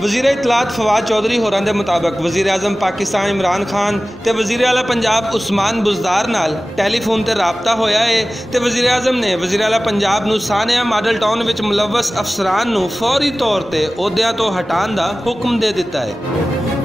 ਵਜ਼ੀਰ ਇਤਲਾਤ ਫਵਾਦ ਚੌਧਰੀ ਹੋਰਾਂ ਦੇ ਮੁਤਾਬਕ ਵਜ਼ੀਰ ਆਜ਼ਮ ਪਾਕਿਸਤਾਨ ਇਮਰਾਨ ਖਾਨ ਤੇ ਵਜ਼ੀਰ ਆਲਾ ਪੰਜਾਬ ਉਸਮਾਨ ਬੁਜ਼ਦਾਰ ਨਾਲ ਟੈਲੀਫੋਨ ਤੇ ਰਾਬਤਾ ਹੋਇਆ ਹੈ ਤੇ ਵਜ਼ੀਰ ਆਜ਼ਮ ਨੇ ਵਜ਼ੀਰ ਆਲਾ ਪੰਜਾਬ ਨੂੰ ਸਾਨਿਆ ਮਾਡਲ ਟਾਊਨ ਵਿੱਚ ਮੁਲਵਸ ਅਫਸਰਾਨ ਨੂੰ ਫੌਰੀ ਤੌਰ ਤੇ ਅਹੁਦਿਆਂ ਤੋਂ ਹਟਾਉਣ ਦਾ ਹੁਕਮ ਦੇ ਦਿੱਤਾ ਹੈ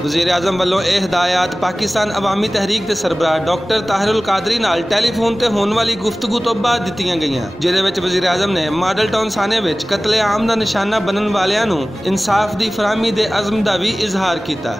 ਵਜ਼ੀਰ ਆਜ਼ਮ ਵੱਲੋਂ ਇਹ ਹਦਾਇਤ ਪਾਕਿਸਤਾਨ ਅਵਾਮੀ ਤਹਿਰੀਕ ਦੇ ਸਰਬਰਾਹ ਡਾਕਟਰ ਤਾਹਿਰੁਲ ਕਾਦਰੀ ਨਾਲ ਟੈਲੀਫੋਨ ਤੇ ਹੋਣ ਵਾਲੀ ਗੁਫ਼ਤਗੂ ਤੋਂ ਬਾਅਦ ਦਿੱਤੀਆਂ ਗਈਆਂ, ਜਿਹਦੇ ਵਿੱਚ ਵਜ਼ੀਰ ਆਜ਼ਮ ਨੇ ਮਾਡਲ ਟਾਊਨ ਸਾਨੇ ਵਿੱਚ ਕਤਲੇਆਮ ਦਾ ਨਿਸ਼ਾਨਾ ਬਣਨ ਵਾਲਿਆਂ ਨੂੰ ਇਨਸਾਫ ਦੀ ਫਰਾਹਮੀ ਦੇ ਅਜ਼ਮ ਦਾ ਵੀ ਇਜ਼ਹਾਰ ਕੀਤਾ।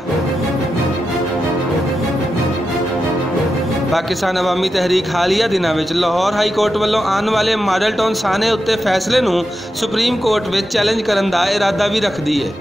ਪਾਕਿਸਤਾਨ ਅਵਾਮੀ ਤਹਿਰੀਕ ਹਾਲੀਆ ਦਿਨਾਂ ਵਿੱਚ ਲਾਹੌਰ ਹਾਈ ਕੋਰਟ ਵੱਲੋਂ ਆਉਣ ਵਾਲੇ ਮਾਡਲ ਟਾਊਨ ਸਾਨੇ ਉੱਤੇ ਫੈਸਲੇ ਨੂੰ ਸੁਪਰੀਮ ਕੋਰਟ ਵਿੱਚ ਚੈਲੰਜ ਕਰਨ ਦਾ ਇਰਾਦਾ ਵੀ ਰੱਖਦੀ ਹੈ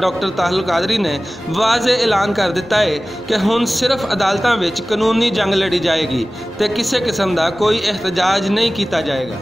ਡਾਕਟਰ ਤਾਹਲ ਕਾਦਰੀ ਨੇ ਵਾਜ਼ੇ ਐਲਾਨ ਕਰ ਦਿੱਤਾ ਹੈ ਕਿ ਹੁਣ ਸਿਰਫ ਅਦਾਲਤਾਂ ਵਿੱਚ ਕਾਨੂੰਨੀ ਜੰਗ ਲੜੀ ਜਾਏਗੀ ਤੇ ਕਿਸੇ ਕਿਸਮ ਦਾ ਕੋਈ ਇhtਜਾਜ ਨਹੀਂ ਕੀਤਾ ਜਾਏਗਾ।